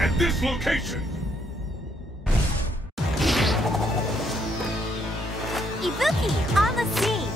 at this location! Ibuki on the scene.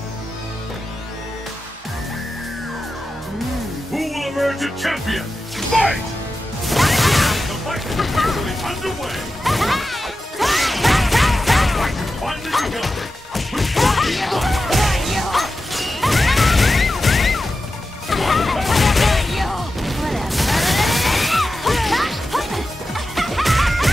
Hmm, who will emerge a champion? Fight!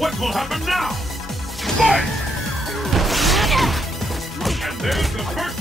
What will happen now? Fight! And there's the first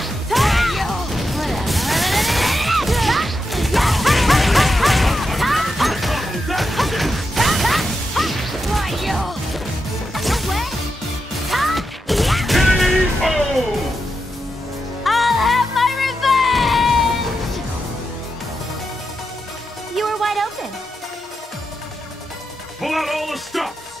Pull out all the stops!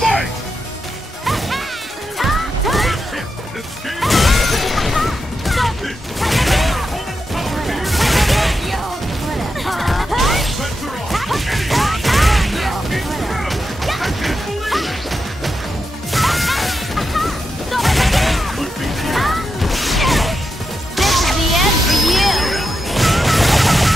Fight!